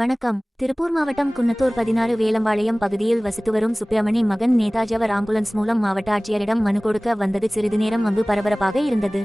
வணக்கம். திருப்பூர் மாவட்டம் குன்னத்தூர் பதினாறு வேலம்பாளையம் பகுதியில் வசித்து வரும் சுப்பிரமணி மகன் நேதாஜி அவர் ஆம்புலன்ஸ் மூலம் மாவட்ட ஆட்சியரிடம் மனு கொடுக்க வந்தது சிறிது நேரம் அங்கு பரபரப்பாக இருந்தது.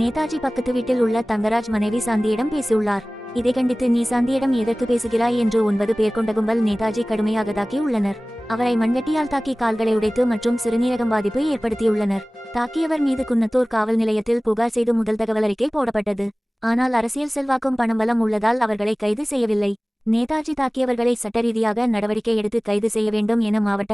நேதாஜி பக்கத்து வீட்டில் உள்ள தங்கராஜ் மனைவி சாந்தியிடம் பேசியுள்ளார். இதை கண்டித்து நீ சாந்தியிடம் எதற்கு பேசுகிறாய் என்று ஒன்பது பேர் கொண்ட கும்பல் நேதாஜி கடுமையாக தாக்கி உள்ளனர். அவரை மண்வெட்டியால் தாக்கி கால்களை உடைத்து மற்றும் சிறுநீரகம் பாதிப்பு ஏற்படுத்தியுள்ளனர். தாக்கியவர் மீது குன்னத்தூர் காவல் நிலையத்தில் புகார் செய்து முதல் தகவல் அறிக்கை போடப்பட்டது. ஆனால் அரசியல் செல்வாக்கும் பணம் பலம் உள்ளதால் அவர்களை கைது செய்யவில்லை. நேதாஜி தாக்கியவர்களை சட்டரீதியாக நடவடிக்கை எடுத்து கைது செய்ய வேண்டும் என மாவட்ட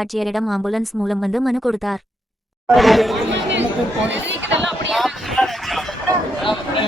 ஆட்சியரிடம் ஆம்புலன்ஸ் மூலம் வந்து மனு கொடுத்தார்.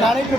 நாளைக்கு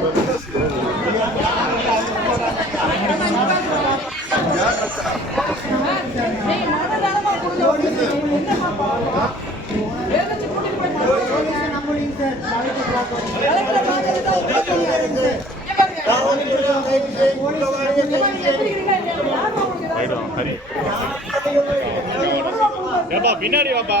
பின்னாடி வாப்பா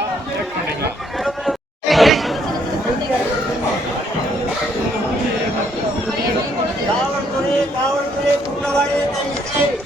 காவல்துறை காவல்துறை குற்றவாளியை கைது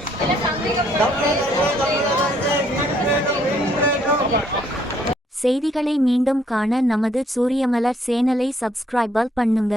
செய்திகளை மீண்டும் காண நமது சூரியமலர் சேனலை சப்ஸ்கிரைபர் பண்ணுங்க.